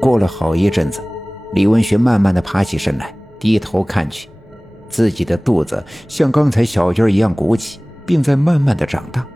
过了好一阵子，李文学慢慢的爬起身来，低头看去，自己的肚子像刚才小军一样鼓起，并在慢慢的长大，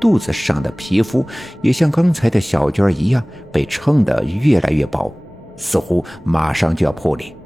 肚子上的皮肤也像刚才的小军一样被撑得越来越薄，似乎马上就要破裂。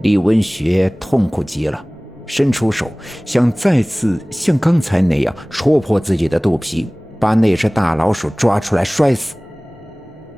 李文学痛苦极了，伸出手想再次像刚才那样戳破自己的肚皮，把那只大老鼠抓出来摔死。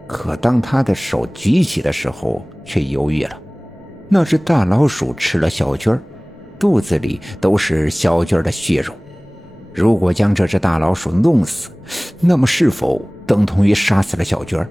可当他的手举起的时候，却犹豫了。那只大老鼠吃了小娟儿，肚子里都是小娟儿的血肉。如果将这只大老鼠弄死，那么是否等同于杀死了小娟儿？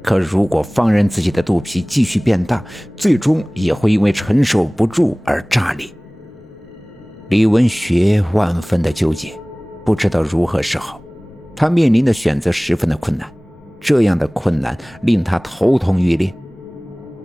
可如果放任自己的肚皮继续变大，最终也会因为承受不住而炸裂。李文学万分的纠结，不知道如何是好。他面临的选择十分的困难。这样的困难令他头痛欲裂，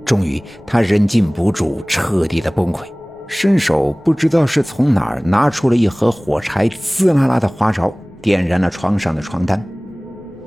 终于他忍禁不住，彻底的崩溃，伸手不知道是从哪儿拿出了一盒火柴，滋啦啦的花着，点燃了床上的床单。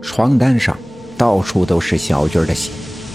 床单上到处都是小军的血，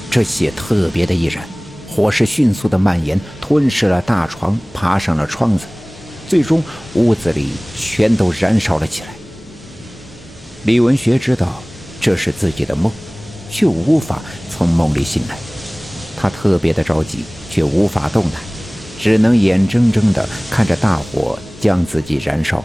这血特别的易燃，火势迅速的蔓延，吞噬了大床，爬上了窗子，最终屋子里全都燃烧了起来。李文学知道。这是自己的梦，却无法从梦里醒来。他特别的着急，却无法动弹，只能眼睁睁地看着大火将自己燃烧。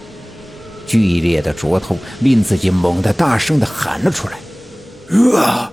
剧烈的灼痛令自己猛地大声地喊了出来：“啊！”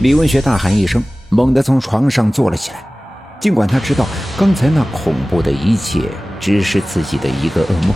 李文学大喊一声，猛地从床上坐了起来。尽管他知道刚才那恐怖的一切只是自己的一个噩梦，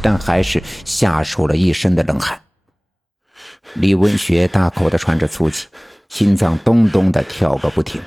但还是吓出了一身的冷汗。李文学大口的喘着粗气，心脏咚咚的跳个不停。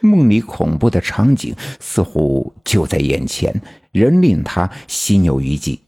梦里恐怖的场景似乎就在眼前，仍令他心有余悸。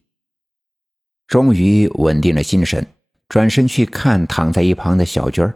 终于稳定了心神，转身去看躺在一旁的小军儿。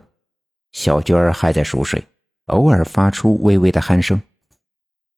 小军儿还在熟睡，偶尔发出微微的鼾声。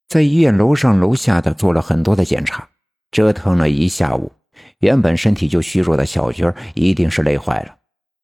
在医院楼上楼下的做了很多的检查，折腾了一下午，原本身体就虚弱的小军儿一定是累坏了。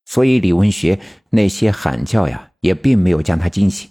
所以李文学那些喊叫呀，也并没有将他惊醒。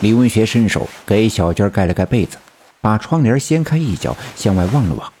李文学伸手给小娟盖了盖被子，把窗帘掀开一角，向外望了望，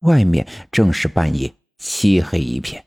外面正是半夜，漆黑一片，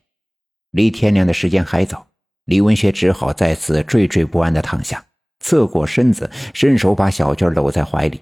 离天亮的时间还早。李文学只好再次惴惴不安地躺下，侧过身子，伸手把小娟搂在怀里。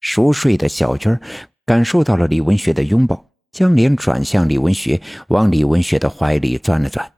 熟睡的小娟感受到了李文学的拥抱。将脸转向李文学，往李文学的怀里钻了钻。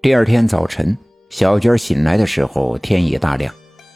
第二天早晨，小娟醒来的时候，天已大亮，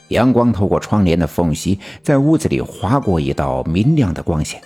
阳光透过窗帘的缝隙，在屋子里划过一道明亮的光线。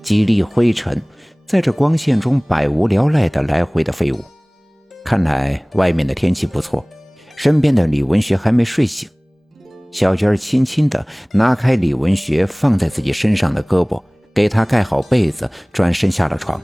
几粒灰尘在这光线中百无聊赖地来回的飞舞。看来外面的天气不错，身边的李文学还没睡醒。小娟轻轻地拿开李文学放在自己身上的胳膊。给他盖好被子，转身下了床。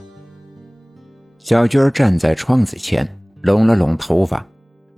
小军儿站在窗子前，拢了拢头发。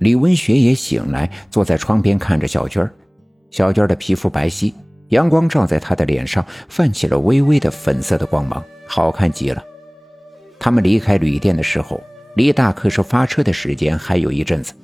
李文学也醒来，坐在窗边看着小军儿。小军儿的皮肤白皙，阳光照在他的脸上，泛起了微微的粉色的光芒，好看极了。他们离开旅店的时候，离大客车发车的时间还有一阵子，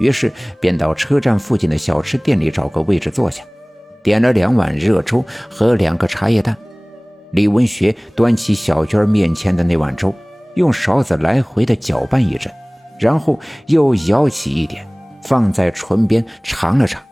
于是便到车站附近的小吃店里找个位置坐下，点了两碗热粥和两个茶叶蛋。李文学端起小娟面前的那碗粥，用勺子来回的搅拌一阵，然后又舀起一点，放在唇边尝了尝，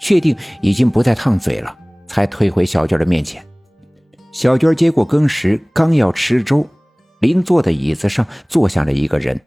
确定已经不再烫嘴了，才退回小娟的面前。小娟接过羹时，刚要吃粥，邻座的椅子上坐下了一个人。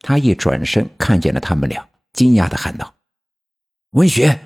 他一转身看见了他们俩，惊讶的喊道：“文学！”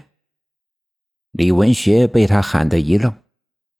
李文学被他喊得一愣。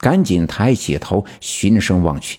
赶紧抬起头，循声望去，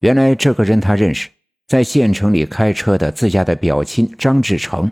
原来这个人他认识，在县城里开车的自家的表亲张志成。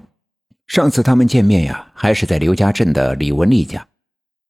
上次他们见面呀，还是在刘家镇的李文丽家。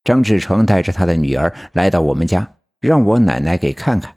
张志成带着他的女儿来到我们家，让我奶奶给看看，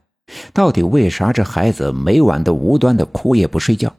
到底为啥这孩子每晚都无端的哭也不睡觉。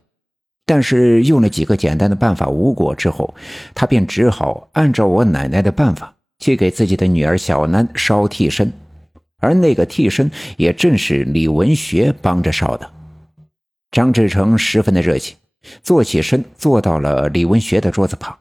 但是用了几个简单的办法无果之后，他便只好按照我奶奶的办法，去给自己的女儿小楠烧替身。而那个替身也正是李文学帮着烧的。张志成十分的热情，坐起身，坐到了李文学的桌子旁，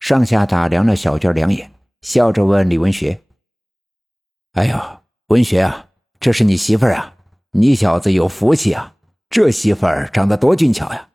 上下打量了小娟两眼，笑着问李文学：“哎呦，文学啊，这是你媳妇儿啊？你小子有福气啊！这媳妇儿长得多俊俏呀！”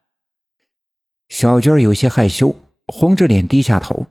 小娟有些害羞，红着脸低下头。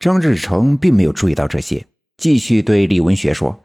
张志成并没有注意到这些，继续对李文学说：“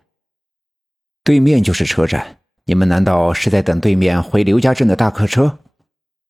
对面就是车站，你们难道是在等对面回刘家镇的大客车？”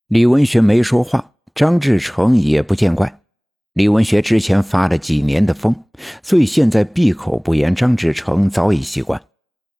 李文学没说话，张志成也不见怪。李文学之前发了几年的疯，所以现在闭口不言。张志成早已习惯。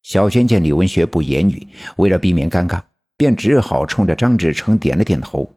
小娟见李文学不言语，为了避免尴尬，便只好冲着张志成点了点头。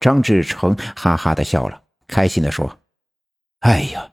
张志成哈哈的笑了，开心的说。哎呀，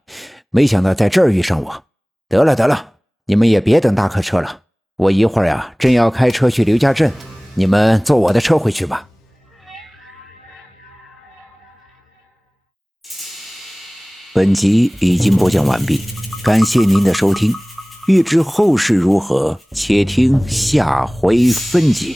没想到在这儿遇上我。得了得了，你们也别等大客车了，我一会儿呀正要开车去刘家镇，你们坐我的车回去吧。本集已经播讲完毕，感谢您的收听。欲知后事如何，且听下回分解。